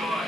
ready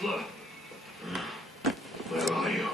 Vossler! Where are you?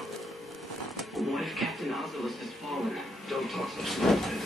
What if Captain Vossler has fallen? Don't talk such nonsense.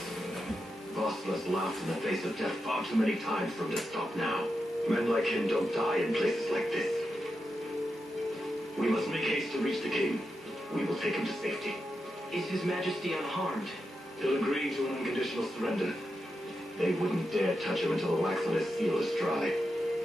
Vossler's laughed in the face of death far too many times for him to stop now. Men like him don't die in places like this. We must make haste to reach the king. We will take him to safety. Is His Majesty unharmed? He'll agree to an unconditional surrender. They wouldn't dare touch him until the wax on his seal is dry.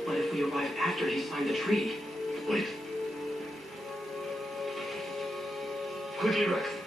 What if we arrive after he signed the treaty? Wait. Quickly, Reks.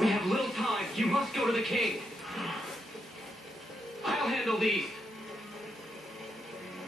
We have little time. You must go to the king. I'll handle these.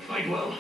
Fight well.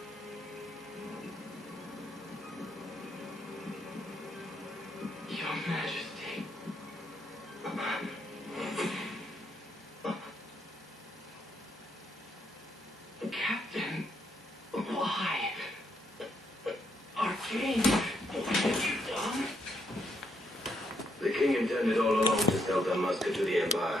The king intended all along to sell Dalmasca to the Empire.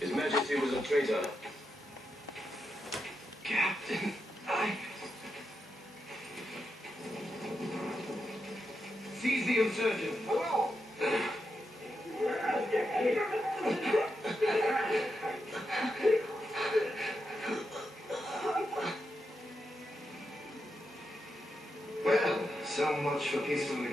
His Majesty was a traitor. Captain, I... Seize the insurgent. Well,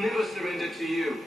never surrender to you.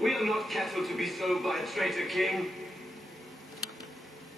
We are not cattle to be sold by a traitor king.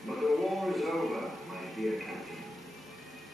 But the war is over, my dear captain.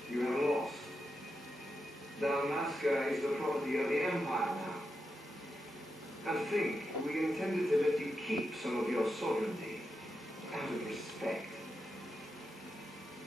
You have lost. Dalmasca is the property of the Empire now. And think, we intended to let you keep some of your sovereignty, out of respect.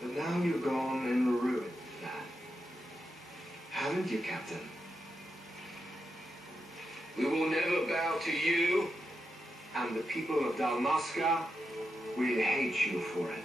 But now you've gone and ruined that. Haven't you, Captain? We will never bow to you, and the people of Dalmasca will hate you for it.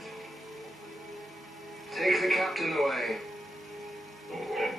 Take the captain away.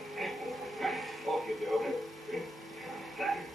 Thank you.